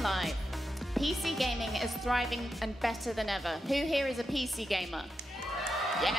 Live. PC gaming is thriving and better than ever. Who here is a PC gamer? Yeah.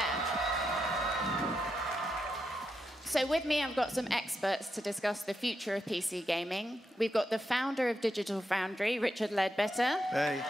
So with me, I've got some experts to discuss the future of PC gaming. We've got the founder of Digital Foundry, Richard Leadbetter. Hey.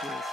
Cheers.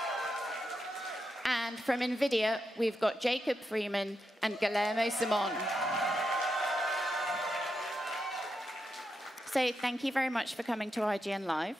And from NVIDIA, we've got Jacob Freeman and Guillermo Simon. So thank you very much for coming to IGN Live.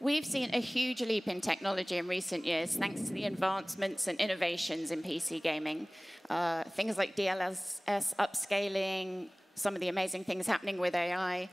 We've seen a huge leap in technology in recent years thanks to the advancements and innovations in PC gaming. Uh, things like DLSS upscaling, some of the amazing things happening with AI.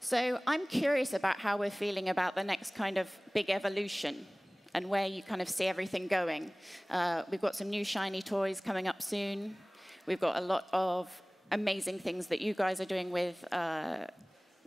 So I'm curious about how we're feeling about the next kind of big evolution and where you kind of see everything going. Uh, we've got some new shiny toys coming up soon. We've got a lot of amazing things that you guys are doing with uh,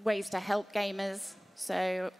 ways to help gamers. So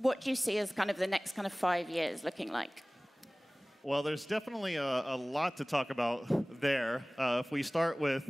what do you see as kind of the next kind of five years looking like? Well, there's definitely a, a lot to talk about there. Uh, if we start with,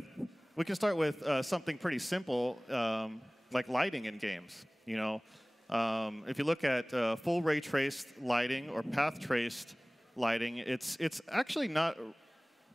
we can start with uh, something pretty simple, um, like lighting in games. You know, um, if you look at uh, full ray traced lighting or path traced lighting, it's it's actually not.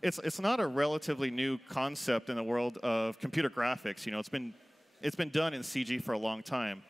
It's, it's not a relatively new concept in the world of computer graphics. You know, it's been it's been done in CG for a long time.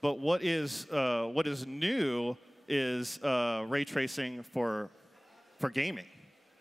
But what is, uh, what is new is uh, ray tracing for, for gaming.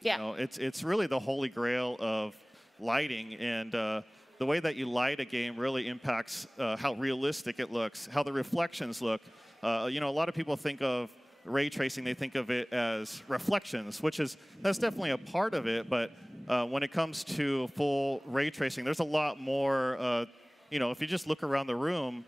Yeah. You know, it's, it's really the holy grail of lighting. And uh, the way that you light a game really impacts uh, how realistic it looks, how the reflections look. Uh, you know, a lot of people think of ray tracing, they think of it as reflections, which is that's definitely a part of it. But uh, when it comes to full ray tracing, there's a lot more uh, you know, if you just look around the room,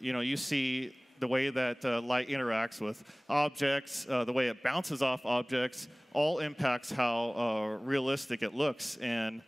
you know, you see the way that uh, light interacts with objects, uh, the way it bounces off objects, all impacts how uh, realistic it looks. And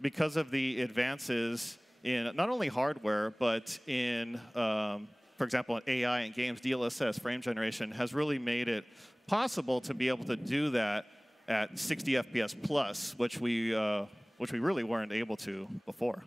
because of the advances in not only hardware, but in, um, for example, in AI and games, DLSS, frame generation, has really made it possible to be able to do that at 60 FPS plus, which we, uh, which we really weren't able to before.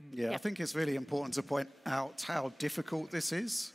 Yeah, yeah, I think it's really important to point out how difficult this is.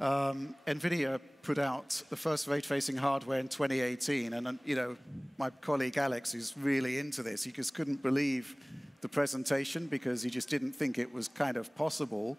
Um, NVIDIA put out the first ray tracing hardware in 2018, and you know, my colleague Alex is really into this. He just couldn't believe the presentation because he just didn't think it was kind of possible.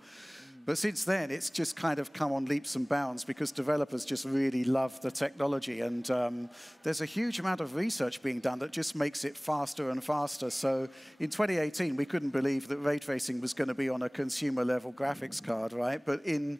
But since then, it's just kind of come on leaps and bounds because developers just really love the technology. And um, there's a huge amount of research being done that just makes it faster and faster. So in 2018, we couldn't believe that ray tracing was going to be on a consumer level graphics card, right? But in,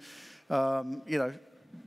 um, you know,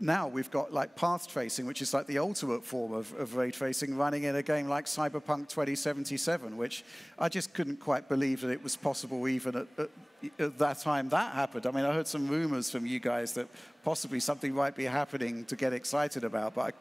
now we've got like path tracing, which is like the ultimate form of, of, ray tracing running in a game like Cyberpunk 2077, which I just couldn't quite believe that it was possible even at, at, at Uh, that time that happened. I mean, I heard some rumors from you guys that possibly something might be happening to get excited about, but I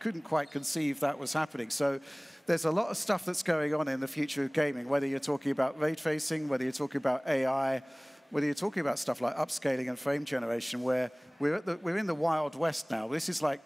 couldn't quite conceive that was happening. So there's a lot of stuff that's going on in the future of gaming, whether you're talking about ray tracing, whether you're talking about AI, whether you're talking about stuff like upscaling and frame generation, where we're, the, we're in the Wild West now. This is like,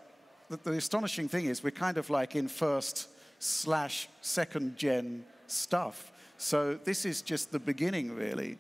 the, the astonishing thing is we're kind of like in first slash second gen stuff. So this is just the beginning, really.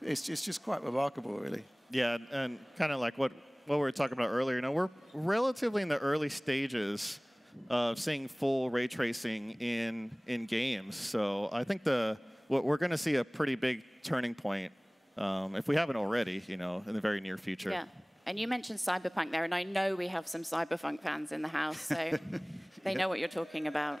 It's, it's just quite remarkable, really. Yeah, and kind of like what, what we were talking about earlier, you know, we're relatively in the early stages of seeing full ray tracing in, in games. So I think the, what we're going to see a pretty big turning point um, if we haven't already, you know, in the very near future. Yeah. And you mentioned Cyberpunk there, and I know we have some Cyberpunk fans in the house, so they know what you're talking about.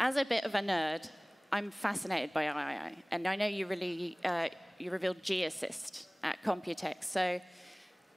As a bit of a nerd, I'm fascinated by AI, and I know you really uh, you revealed G-Assist at Computex. So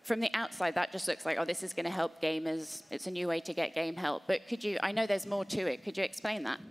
from the outside, that just looks like, oh, this is going to help gamers. It's a new way to get game help. But could you? I know there's more to it. Could you explain that?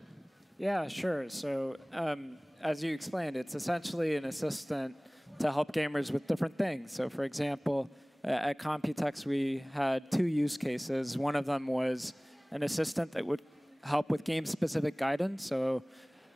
Yeah, sure. So um, as you explained, it's essentially an assistant to help gamers with different things. So for example, at Computex, we had two use cases. One of them was an assistant that would help with game-specific guidance. So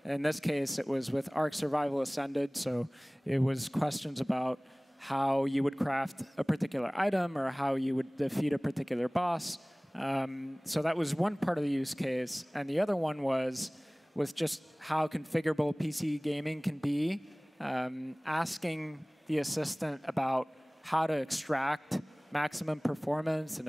in this case, it was with Ark Survival Ascended. So it was questions about how you would craft a particular item or how you would defeat a particular boss. Um, so that was one part of the use case. And the other one was with just how configurable PC gaming can be, um, asking the assistant about how to extract maximum performance and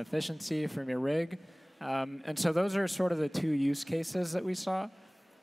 efficiency from your rig. Um, and so those are sort of the two use cases that we saw.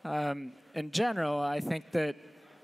Um, in general, I think that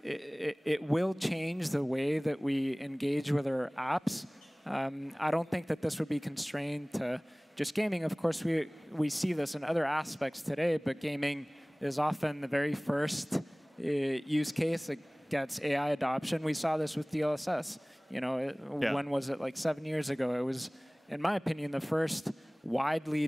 it, it, will change the way that we engage with our apps. Um, I don't think that this would be constrained to just gaming. Of course, we, we see this in other aspects today, but gaming is often the very first uh, use case that gets AI adoption. We saw this with DLSS. You know, it, yeah. when was it? Like seven years ago. It was, in my opinion, the first widely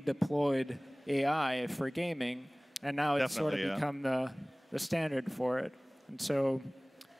deployed AI for gaming, and now it's sort of yeah. become the the standard for it. And so,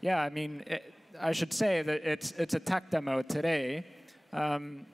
yeah, I mean, it, I should say that it's it's a tech demo today. Um,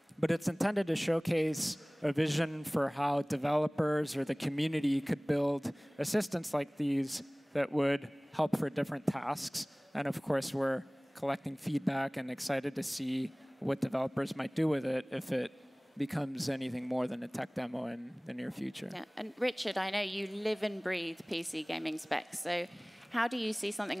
but it's intended to showcase a vision for how developers or the community could build assistants like these that would help for different tasks. And of course, we're collecting feedback and excited to see what developers might do with it if it becomes anything more than a tech demo in the near future. Yeah. And Richard, I know you live and breathe PC gaming specs. So how do you see something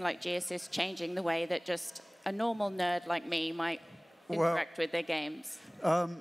like G-Assist changing the way that just a normal nerd like me might interact well, with their games? Um,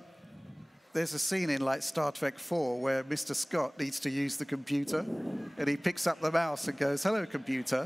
there's a scene in like Star Trek 4 where Mr. Scott needs to use the computer, and he picks up the mouse and goes, "Hello, computer."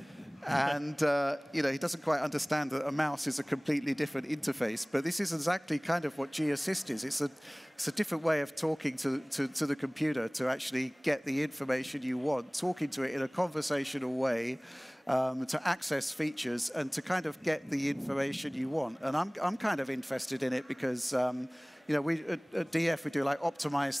And uh, you know he doesn't quite understand that a mouse is a completely different interface. But this is exactly kind of what G-Assist is. It's a it's a different way of talking to, to, to the computer to actually get the information you want, talking to it in a conversational way um, to access features and to kind of get the information you want. And I'm, I'm kind of interested in it because, um, you know, we, at, at, DF we do like optimized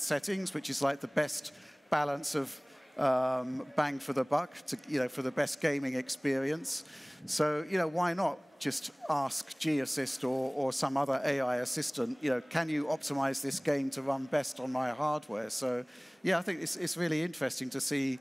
settings, which is like the best balance of um, bang for the buck, to, you know, for the best gaming experience. So, you know, why not just ask G-Assist or, or some other AI assistant, you know, can you optimize this game to run best on my hardware? So, yeah, I think it's, it's really interesting to see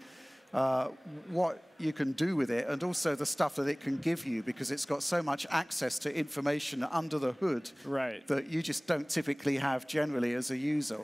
uh, what you can do with it and also the stuff that it can give you because it's got so much access to information under the hood right. that you just don't typically have generally as a user.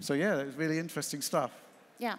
So yeah, it's really interesting stuff. Yeah.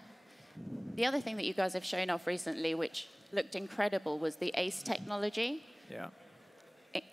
The other thing that you guys have shown off recently, which looked incredible, was the ACE technology. Yeah.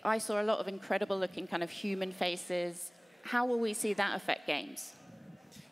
I saw a lot of incredible looking kind of human faces. How will we see that affect games?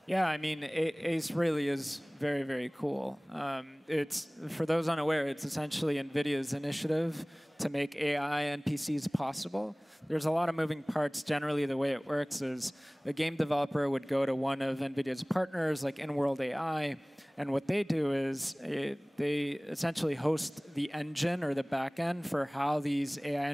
Yeah, I mean, ACE really is very, very cool. Um, it's for those unaware, it's essentially NVIDIA's initiative to make AI NPCs possible. There's a lot of moving parts. Generally, the way it works is a game developer would go to one of NVIDIA's partners, like InWorld AI, and what they do is it, they essentially host the engine or the backend for how these AI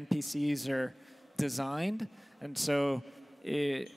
NPCs are designed. And so it,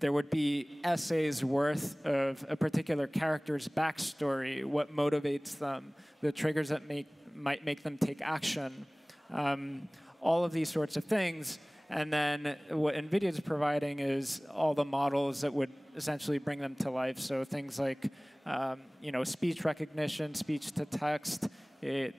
there would be essays worth of a particular character's backstory, what motivates them, the triggers that make, might make them take action, um, all of these sorts of things. And then what NVIDIA is providing is all the models that would essentially bring them to life. So things like um, you know, speech recognition, speech to text, it,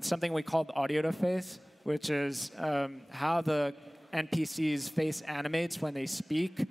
something we called audio to face, which is um, how the NPC's face animates when they speak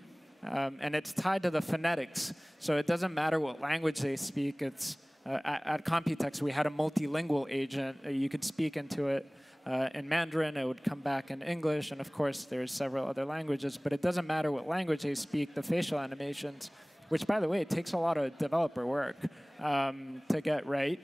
um, and it's tied to the phonetics. So it doesn't matter what language they speak. It's uh, at, at, Computex we had a multilingual agent. Uh, you could speak into it uh, in Mandarin. It would come back in English, and of course there's several other languages. But it doesn't matter what language they speak. The facial animations, which by the way, it takes a lot of developer work um, to get right.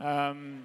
Um,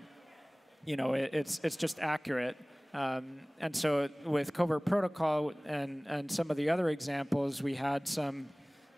you know, it, it's it's just accurate. Um, and so with Covert Protocol and, and some of the other examples, we had some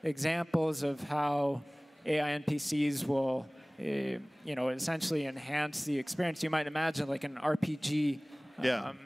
examples of how AI NPCs will, uh, you know, essentially enhance the experience. You might imagine like an RPG. Yeah. Um,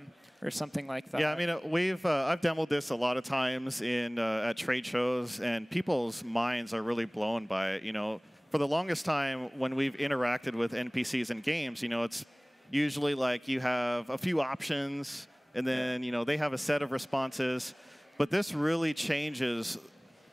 or something like that. Yeah, I mean, uh, we've uh, I've demoed this a lot of times in uh, at trade shows, and people's minds are really blown by it. You know, for the longest time when we've interacted with NPCs in games, you know, it's usually like you have a few options and then you know they have a set of responses. But this really changes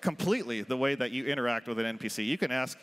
completely the way that you interact with an npc you can ask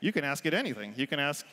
you can ask it anything. You can ask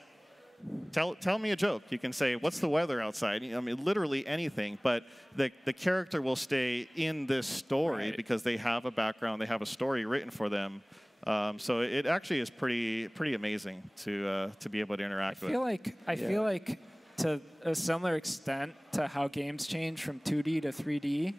tell, tell me a joke. You can say what's the weather outside? I mean literally anything. But the, the character will stay in this story right. because they have a background they have a story written for them. Um, so it actually is pretty pretty amazing to uh, to be able to interact I with. feel like I Yeah. feel like to a similar extent to how games change from 2D to 3D,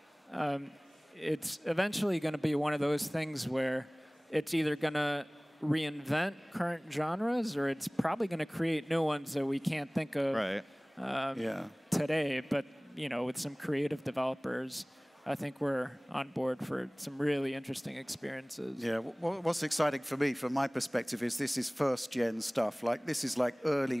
um, it's eventually going to be one of those things where it's either going to reinvent current genres or it's probably going to create new ones that we can't think of right. um, Yeah. today. But you know, with some creative developers, I think we're on board for some really interesting experiences. Yeah, wh- wh- what's exciting for me, from my perspective, is this is first gen stuff. Like, this is like early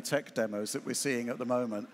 tech demos that we're seeing at the moment.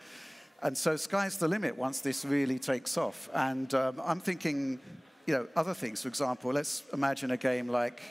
And so, sky's the limit once this really takes off. And um, I'm thinking, you know, other things. For example, let's imagine a game like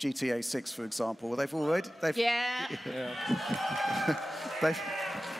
GTA 6, for example. They've already, they've, Yeah. they've,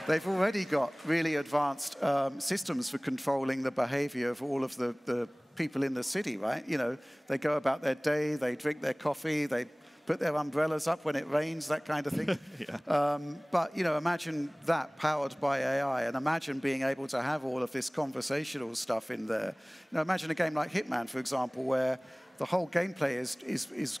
they've already got really advanced um, systems for controlling the behavior of all of the, the people in the city, right? You know, they go about their day, they drink their coffee, they put their umbrellas up when it rains, that kind of thing. um, but, you know, imagine that powered by AI and imagine being able to have all of this conversational stuff in there. You know, imagine a game like Hitman, for example, where the whole gameplay is, is, is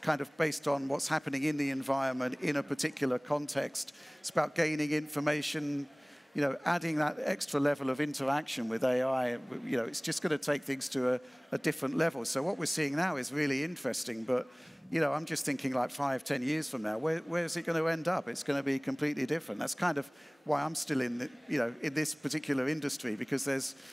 kind of based on what's happening in the environment in a particular context. It's about gaining information, you know, adding that extra level of interaction with AI. You know, it's just going to take things to a, a different level. So what we're seeing now is really interesting, but you know, I'm just thinking like five, ten years from now, where, where is it going to end up? It's going to be completely different. That's kind of why I'm still in, the, you know, in this particular industry because there's,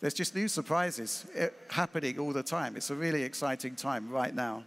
there's just new surprises eh, happening all the time. It's a really exciting time right now.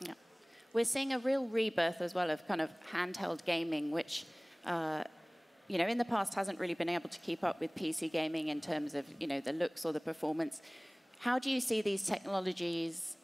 Yeah. We're seeing a real rebirth as well of kind of handheld gaming, which, uh, you know, in the past hasn't really been able to keep up with PC gaming in terms of, you know, the looks or the performance. How do you see these technologies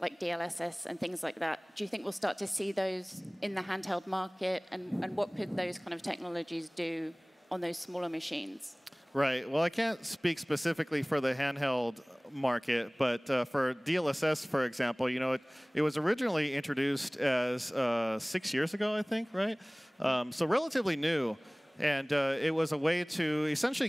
like DLSS and things like that? Do you think we'll start to see those in the handheld market? And, and what could those kind of technologies do on those smaller machines? Right. Well, I can't speak specifically for the handheld market, but uh, for DLSS, for example, you know, it, it was originally introduced as uh, six years ago, I think, right? Um, so relatively new. And uh, it was a way to essentially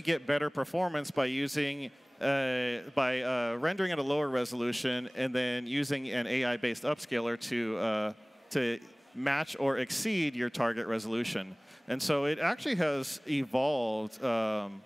get better performance by using, uh, by uh, rendering at a lower resolution and then using an AI-based upscaler to, uh, to match or exceed your target resolution. And so it actually has evolved um,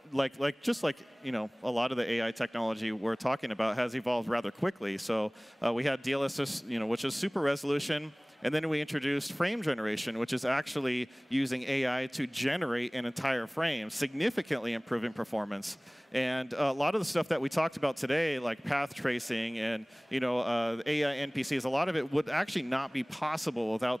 like like just like you know a lot of the AI technology we're talking about has evolved rather quickly. So uh, we had DLSS, you know, which is super resolution, and then we introduced frame generation, which is actually using AI to generate an entire frame, significantly improving performance. And a lot of the stuff that we talked about today, like path tracing and you know uh, AI NPCs, a lot of it would actually not be possible without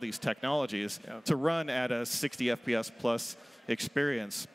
these technologies to run at a 60 FPS plus experience.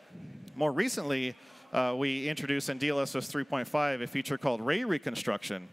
More recently, uh, we introduced in DLSS 3.5 a feature called ray reconstruction.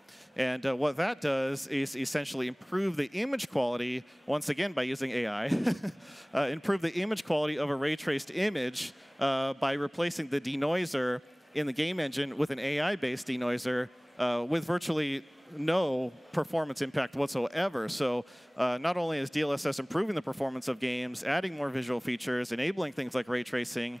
And uh, what that does is essentially improve the image quality, once again by using AI, uh, improve the image quality of a ray traced image uh, by replacing the denoiser in the game engine with an AI based denoiser uh, with virtually no performance impact whatsoever. So uh, not only is DLSS improving the performance of games, adding more visual features, enabling things like ray tracing,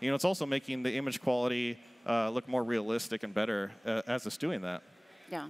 you know, it's also making the image quality uh, look more realistic and better uh, as it's doing that. Yeah.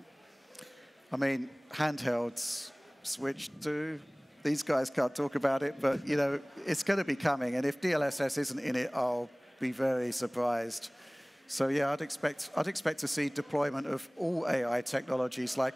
I mean, handhelds Switch 2. These guys can't talk about it, but you know, it's going to be coming. And if DLSS isn't in it, I'll be very surprised. So yeah, I'd expect I'd expect to see deployment of all AI technologies, like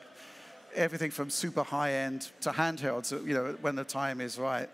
everything from super high end to handhelds. You know, when the time is right.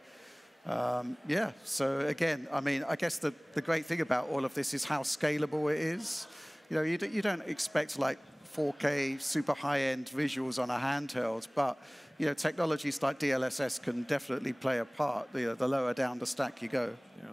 Um, yeah. So again, I mean, I guess the, the great thing about all of this is how scalable it is. You know, you, you don't expect like 4K super high-end visuals on a handheld, but you know, technologies like DLSS can definitely play a part. The, the lower down the stack you go. Yeah,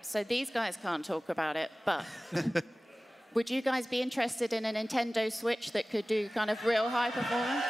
so these guys can't talk about it, but would you guys be interested in a Nintendo Switch that could do kind of real high performance?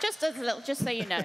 just as a little, just so you know.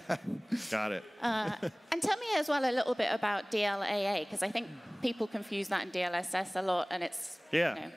Got it. Uh, and tell me as well a little bit about DLAA, because I think people confuse that in DLSS a lot, and it's Yeah. You know,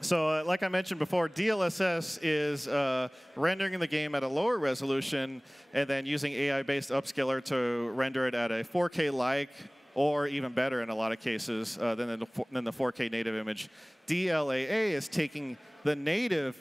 So, uh, like I mentioned before, DLSS is uh, rendering the game at a lower resolution and then using AI-based upscaler to render it at a 4K-like or even better in a lot of cases uh, than, the, than the 4K native image. DLAA is taking the native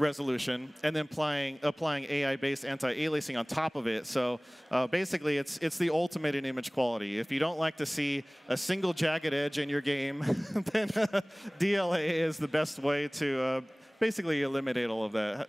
resolution and then applying, applying AI-based anti-aliasing on top of it. So uh, basically, it's, it's the ultimate in image quality. If you don't like to see a single jagged edge in your game, then uh, DLAA is the best way to uh, basically eliminate all of that.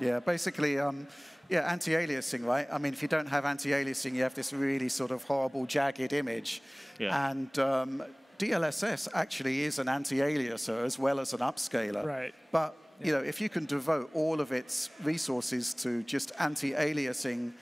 Yeah, basically, um, yeah, anti-aliasing, right? I mean, if you don't have anti-aliasing, you have this really sort of horrible jagged image. Yeah. And um, DLSS actually is an anti-aliaser as well as an upscaler. Right. But you know, if you can devote all of its resources to just anti-aliasing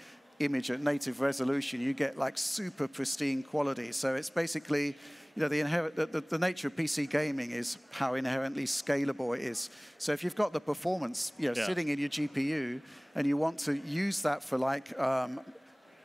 image at native resolution, you get like super pristine quality. So it's basically, you know, the, inherent, the, the, the, nature of PC gaming is how inherently scalable it is. So if you've got the performance, you know, Yeah. sitting in your GPU, and you want to use that for like um,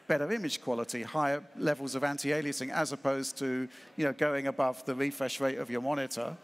better image quality, higher levels of anti-aliasing, as opposed to you know going above the refresh rate of your monitor.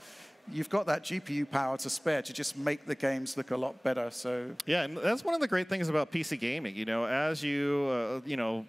You've got that GPU power to spare to just make the games look a lot better. So Yeah, and that's one of the great things about PC gaming. You know, as you uh, you know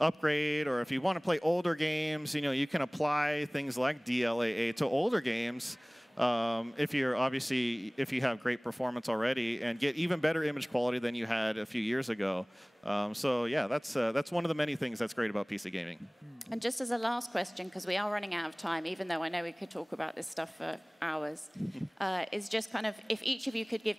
upgrade, or if you want to play older games, you know, you can apply things like DLAA to older games. Um, if you're obviously if you have great performance already and get even better image quality than you had a few years ago. Um, so yeah, that's uh, that's one of the many things that's great about PC gaming. And just as a last question, because we are running out of time, even though I know we could talk about this stuff for hours, uh, is just kind of if each of you could give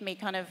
me kind of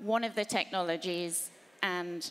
one of the technologies and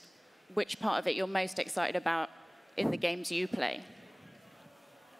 which part of it you're most excited about in the games you play.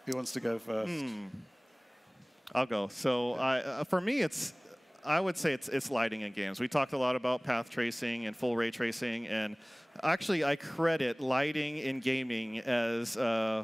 who wants to go first? I'll go. So I, uh, for me, it's I would say it's it's lighting in games. We talked a lot about path tracing and full ray tracing, and actually I credit lighting in gaming as uh,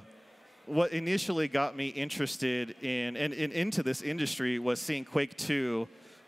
what initially got me interested in and, and into this industry was seeing Quake 2.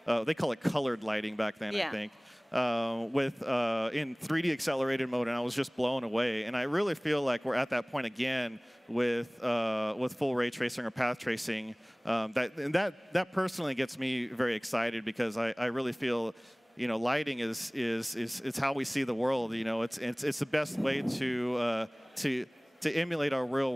Uh, they call it colored lighting back then, Yeah. I think. Uh, with uh, in 3D accelerated mode, and I was just blown away. And I really feel like we're at that point again with uh, with full ray tracing or path tracing. Um, that and that that personally gets me very excited because I, I really feel, you know, lighting is is is it's how we see the world. You know, it's it's it's the best way to uh, to to emulate our real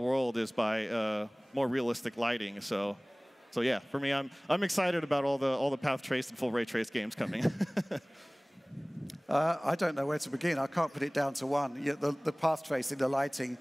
world is by uh, more realistic lighting. So. So yeah, for me, I'm I'm excited about all the all the path trace and full ray trace games coming. Uh, I don't know where to begin. I can't put it down to one. The, the path tracing, the lighting,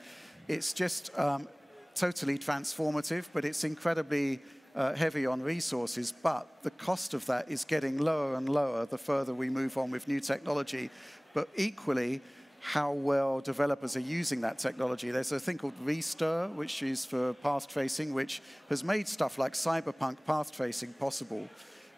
it's just um, totally transformative, but it's incredibly uh, heavy on resources. But the cost of that is getting lower and lower the further we move on with new technology. But equally, how well developers are using that technology. There's a thing called ReSTIR, which is for path tracing, which has made stuff like cyberpunk path tracing possible.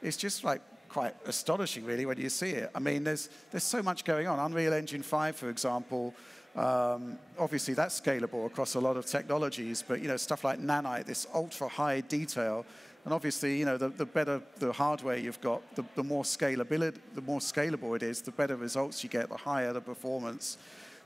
It's just like quite astonishing, really, when you see it. I mean, there's there's so much going on. Unreal Engine 5, for example, um, obviously that's scalable across a lot of technologies, but you know stuff like nanite, this ultra high detail, and obviously you know the, the better the hardware you've got, the, the more scalability, the more scalable it is, the better results you get, the higher the performance.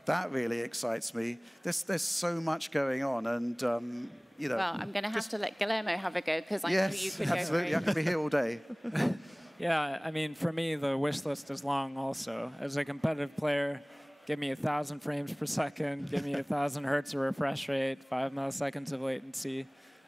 That really excites me. There's there's so much going on, and um, you know. Well, I'm going to have to let Guillermo have a go because I know you could absolutely. go I very could be here all day. Yeah, I mean, for me, the wish list is long also. As a competitive player, give me a thousand frames per second, give me a thousand hertz of refresh rate, five milliseconds of latency.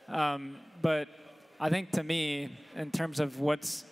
Um, but I think to me, in terms of what's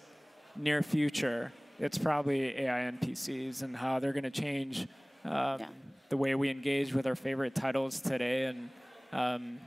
near future, it's probably AI NPCs and how they're going to change um, Yeah. the way we engage with our favorite titles today and um,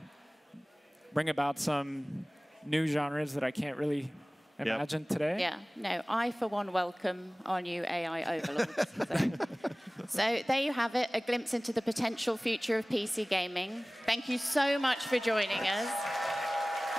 bring about some new genres that I can't really Yep. imagine today. Yeah, no, I for one welcome our new AI overlords. so. so there you have it, a glimpse into the potential future of PC gaming. Thank you so much for joining us.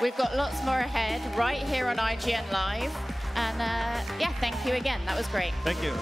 We've got lots more ahead right here on IGN Live. And uh, yeah, thank you again. That was great. Thank you.